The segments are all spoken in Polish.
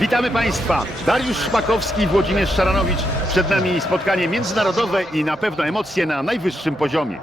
Witamy Państwa. Dariusz Szpakowski i Włodzimierz Szaranowicz. Przed nami spotkanie międzynarodowe i na pewno emocje na najwyższym poziomie.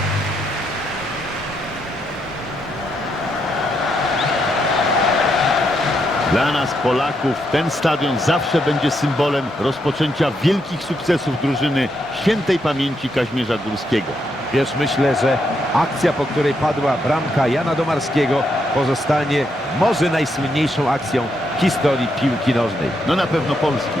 Polaków, ten stadion zawsze będzie symbolem rozpoczęcia wielkich sukcesów drużyny świętej pamięci Kaźmierza Górskiego. Wiesz, myślę, że akcja, po której padła bramka Jana Domarskiego pozostanie może najsłynniejszą akcją w historii piłki nożnej. No na pewno Polski.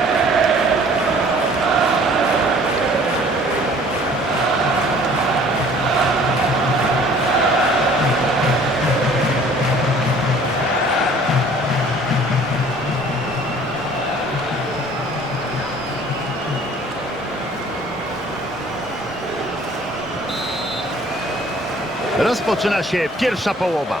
Rozpoczyna się pierwsza połowa.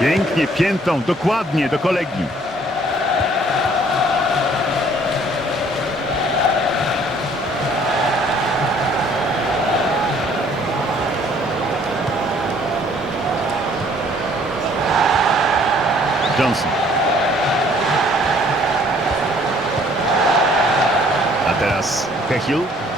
Pięknie piętą, dokładnie do kolegi. Johnson. A teraz Cahill.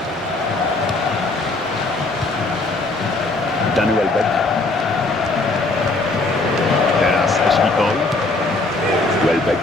Danny Welbeck. Teraz Ashley Cole. Welbeck.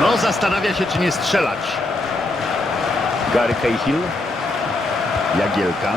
No, zastanawia się, czy nie strzelać. Gary Cahill. Jagielka.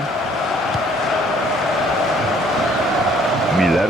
Miller.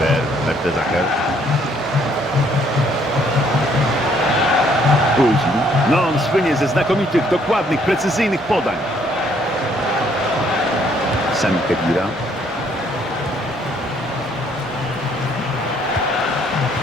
Ver Mertesacker. Słynie ze znakomitych, dokładnych, precyzyjnych podań. Sami Kedira.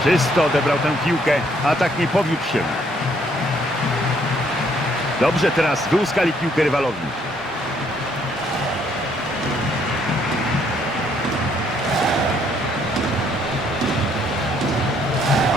Czysto odebrał tę piłkę, a tak nie powiódł się. Dobrze, teraz wyłuskali piłkę rywalowi.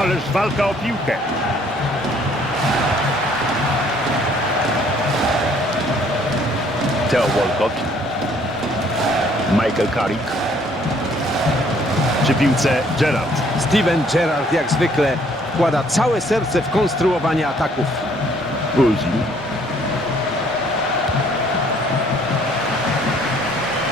Ależ walka o piłkę. Theo Walcott. Michael Carrick. Przy piłce Gerard. Steven Gerrard jak zwykle wkłada całe serce w konstruowanie ataków. Uzil.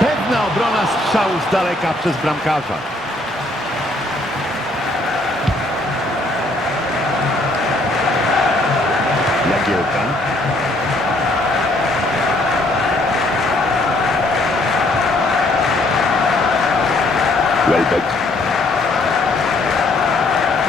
Pewna obrona strzału z daleka przez bramkarza. Welbeck.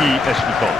I Ashley Cole.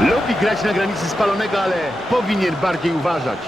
Lubi grać na granicy spalonego, ale powinien bardziej uważać.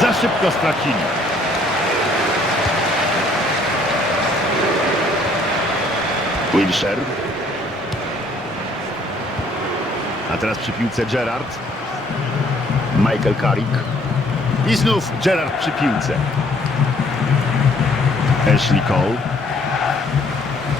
Za szybko stracili. Wilshere. A teraz przy piłce Gerard. Michael Carrick. I znów Gerard przy piłce. Ashley Cole.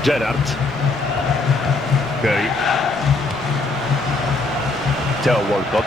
Gerard. Curry. Theo Walcott.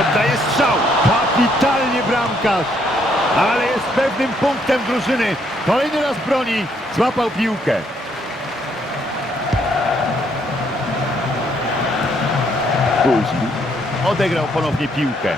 Oddaje strzał. Kapitalnie bramkarz. Ale jest pewnym punktem drużyny. Kolejny raz broni. Złapał piłkę. Kulski odegrał ponownie piłkę.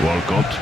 Walcott.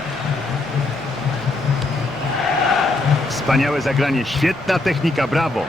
Wspaniałe zagranie, świetna technika, brawo.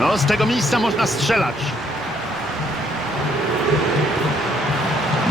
No, z tego miejsca można strzelać.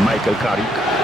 Michael Carrick.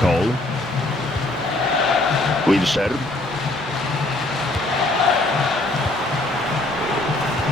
Cole. Wilshere.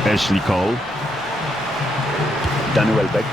Ashley Cole. Danny Welbeck.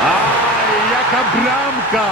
Aj, jaka bramka!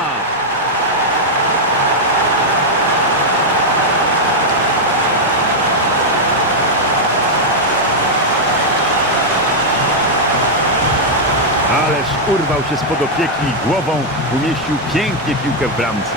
Ależ urwał się spod opieki i głową umieścił pięknie piłkę w bramce.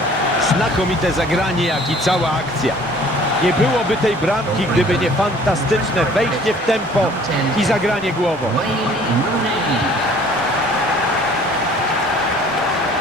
Znakomite zagranie, jak i cała akcja. Nie byłoby tej bramki, gdyby nie fantastyczne wejście w tempo i zagranie głową.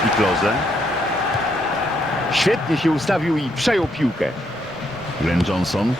I Klose. Świetnie się ustawił i przejął piłkę. Glenn Johnson.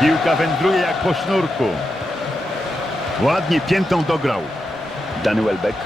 Piłka wędruje jak po sznurku. Ładnie piętą dograł. Danny Welbeck.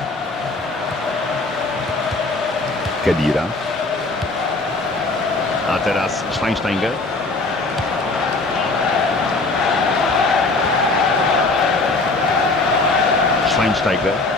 Kedira. A teraz Schweinsteiger. Schweinsteiger.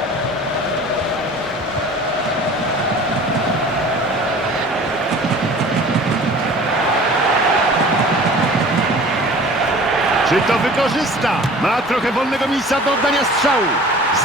Czy to wykorzysta? Ma trochę wolnego miejsca do oddania strzału.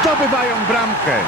Zdobywają bramkę.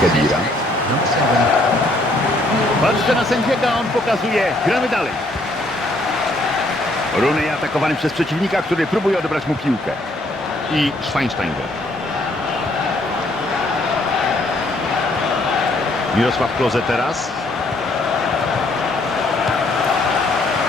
Kedira. Patrzcie na sędziego, on pokazuje. Gramy dalej. Runej atakowany przez przeciwnika, który próbuje odebrać mu piłkę. I Schweinsteiger. Mirosław Kloze teraz.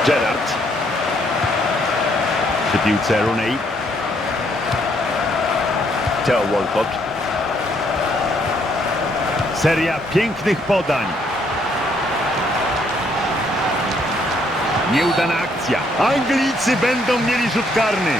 Gerard. Przy piłce Rooney. Theo Walcott. Seria pięknych podań. Nieudana akcja. Anglicy będą mieli rzut karny.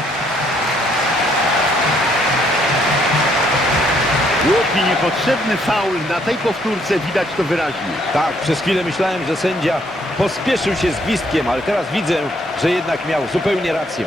Głupi, niepotrzebny faul. Na tej powtórce widać to wyraźnie. Tak, przez chwilę myślałem, że sędzia pospieszył się z gwizdkiem, ale teraz widzę, że jednak miał zupełnie rację.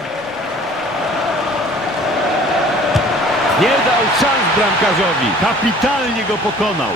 Nie dał szans bramkarzowi. Kapitalnie go pokonał.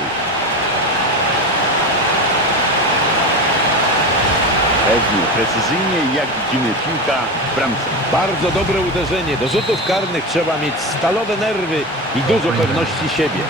Pewnie, precyzyjnie i jak widzimy piłka w bramce. Bardzo dobre uderzenie. Do rzutów karnych trzeba mieć stalowe nerwy i dużo pewności siebie.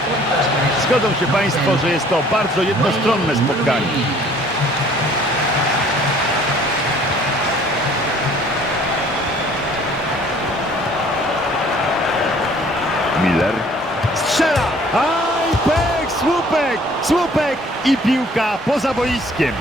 Zgodzą się Państwo, że jest to bardzo jednostronne spotkanie. Miller. Strzela! Aj, pek, słupek, słupek i piłka poza boiskiem.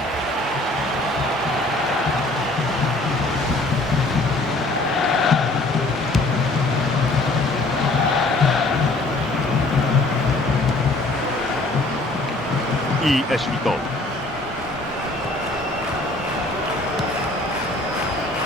I Ashley Cole.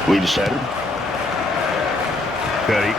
Wilshere. Carrick.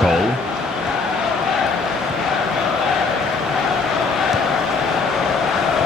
Cole.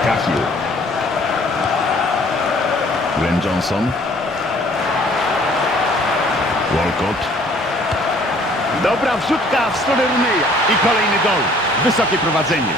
Cahill. Glenn Johnson. Dobra wrzutka w stronę Runeja. I kolejny gol. Wysokie prowadzenie.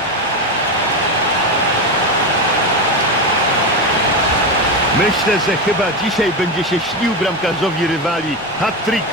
Myślę, że chyba dzisiaj będzie się śnił bramkarzowi rywali. Hat-trick.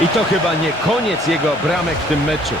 I to chyba nie koniec jego bramek w tym meczu.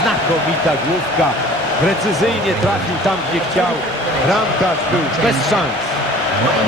Znakomita główka. Precyzyjnie trafił tam, gdzie chciał. Bramkarz był bez szans.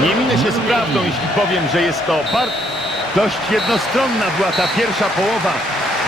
Nie minę się z prawdą, jeśli powiem, że jest to bardzo dość jednostronna była ta pierwsza połowa.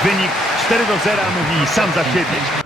Wynik 4 do 0 mówi sam za siebie.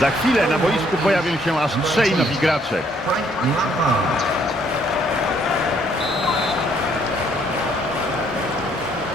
Za chwilę na boisku pojawią się aż trzej nowi gracze.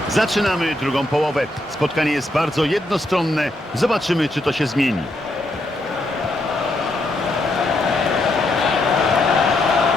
Zaczynamy drugą połowę. Spotkanie jest bardzo jednostronne. Zobaczymy, czy to się zmieni.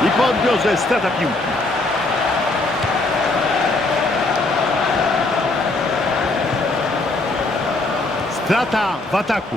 I po strata piłki. Strata w ataku.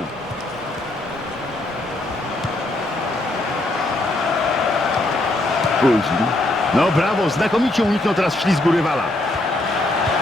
Później. No brawo, znakomicie uniknął teraz ślizgu rywala.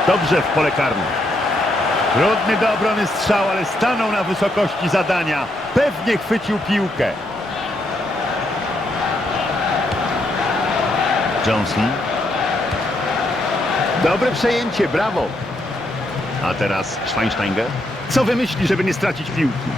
Dobrze w pole karne. Trudny do obrony strzał, ale stanął na wysokości zadania. Pewnie chwycił piłkę. Johnson. Dobre przejęcie, brawo. A teraz Schweinsteiger. Co wymyśli, żeby nie stracić piłki?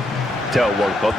Theo Walcott.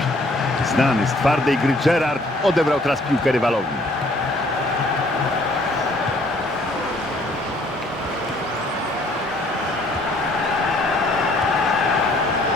Znany z twardej gry Gerard odebrał teraz piłkę rywalowi.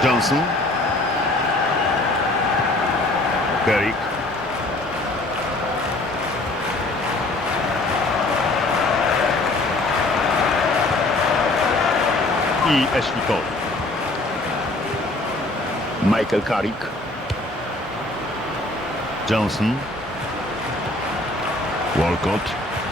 Johnson. Derrick. I Ashley Cole. Michael Carrick. Johnson. Walcott.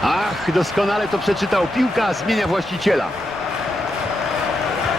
Ach, doskonale to przeczytał. Piłka zmienia właściciela.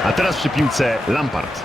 A teraz przy piłce Lampard.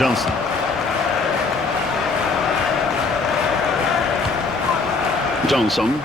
Johnson. Johnson.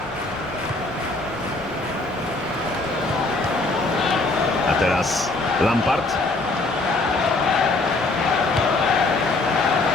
A teraz Lampard.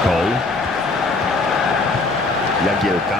Cole. Jagielka.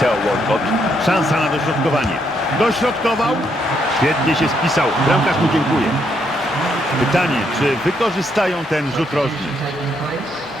Theo Walcott. Szansa na dośrodkowanie. Dośrodkował. Świetnie się spisał. Bramkarz mu dziękuję. Pytanie, czy wykorzystają ten rzut rożny?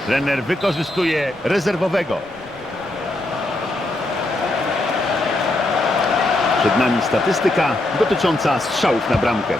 Trener wykorzystuje rezerwowego. Przed nami statystyka dotycząca strzałów na bramkę.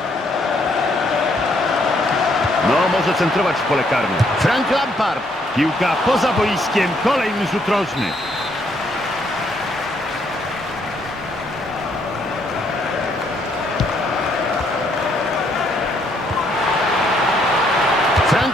No, może centrować w pole karne. Frank Lampard. Piłka poza boiskiem. Kolejny rzut rożny.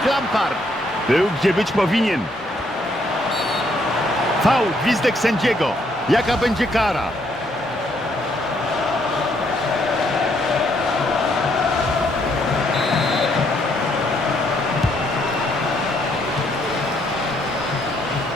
Lampard był gdzie być powinien. Faul, gwizdek sędziego. Jaka będzie kara?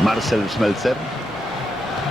Marcel Schmelzer.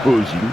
Buzin.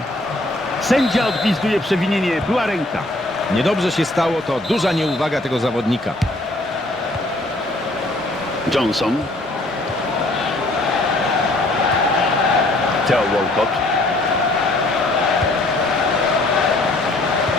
Sędzia odgwizduje przewinienie. Była ręka. Niedobrze się stało, to duża nieuwaga tego zawodnika. Johnson. Theo Walcott.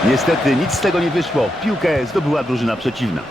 Niestety nic z tego nie wyszło. Piłkę zdobyła drużyna przeciwna.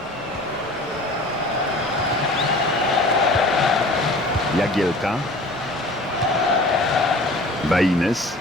Jagielka. Baines.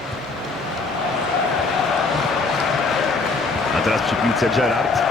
A teraz przy piłce Gerard.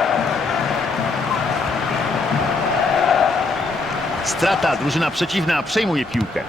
Strata, drużyna przeciwna przejmuje piłkę.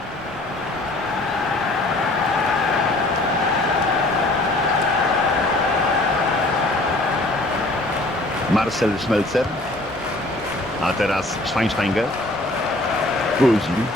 Marcel Schmelzer. A teraz Schweinsteiger. Guzin.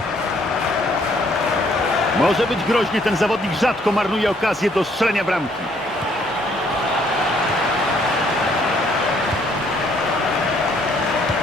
Może być groźnie, ten zawodnik rzadko marnuje okazję do strzelenia bramki.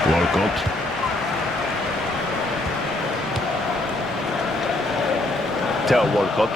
Walcott. Theo Walcott.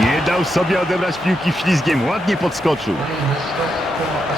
Nie dał sobie odebrać piłki ślizgiem, ładnie podskoczył.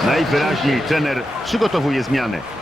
Najwyraźniej trener przygotowuje zmianę.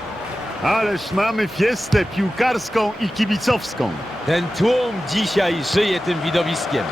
Ależ mamy fiestę piłkarską i kibicowską. Ten tłum dzisiaj żyje tym widowiskiem.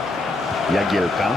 Jagielka.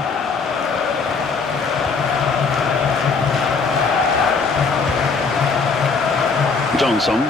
Johnson.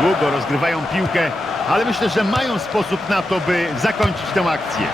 Długo rozgrywają piłkę, ale myślę, że mają sposób na to, by zakończyć tę akcję.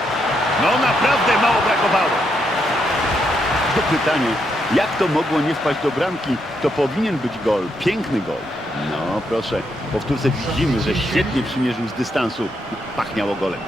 No naprawdę mało brakowało. To pytanie, jak to mogło nie wpaść do bramki, to powinien być gol, piękny gol. No proszę, w powtórce widzimy, że świetnie przymierzył z dystansu. Pachniało golem.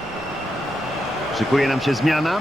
Szykuje nam się zmiana.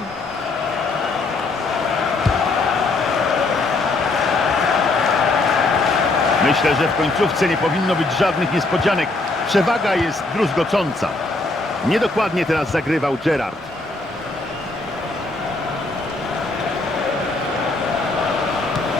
Myślę, że w końcówce nie powinno być żadnych niespodzianek. Przewaga jest druzgocąca. Niedokładnie teraz zagrywał Gerard.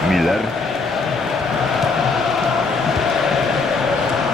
Miller.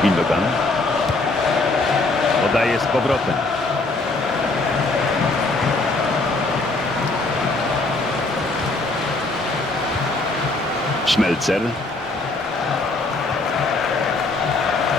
Windogan. Podaje z powrotem. Schmelzer.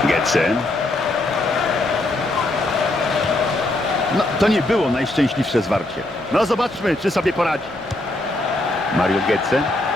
Getze. No, to nie było najszczęśliwsze zwarcie. No, zobaczmy, czy sobie poradzi. Mario Getze.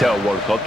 Theo Walcott.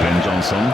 Glenn Johnson.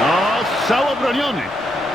No, strzał obroniony.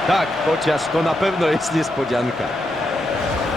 Tak, chociaż to na pewno jest niespodzianka.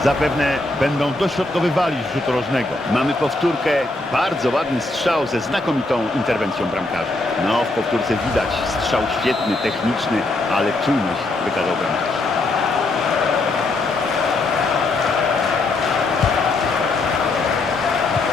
Zapewne będą dośrodkowywali z rzutu rożnego. Mamy powtórkę, bardzo ładny strzał ze znakomitą interwencją bramkarza. No, w powtórce widać strzał świetny, techniczny, ale czujność wykazał bramkarz.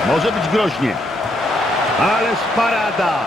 Może być groźnie. Ależ parada!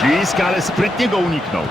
Ślisk, ale sprytnie go uniknął.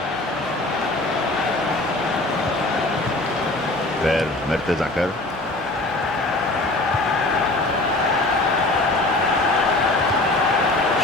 Per Mertezaker.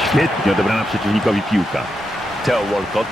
Świetnie odebrana przeciwnikowi piłka. Theo Walcott.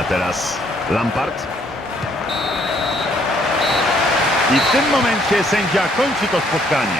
A teraz Lampard. I w tym momencie sędzia kończy to spotkanie.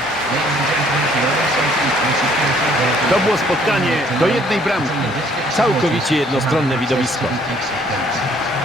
To było spotkanie do jednej bramki. Całkowicie jednostronne widowisko.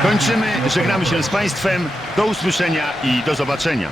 Kończymy, żegnamy się z Państwem. Do usłyszenia i do zobaczenia.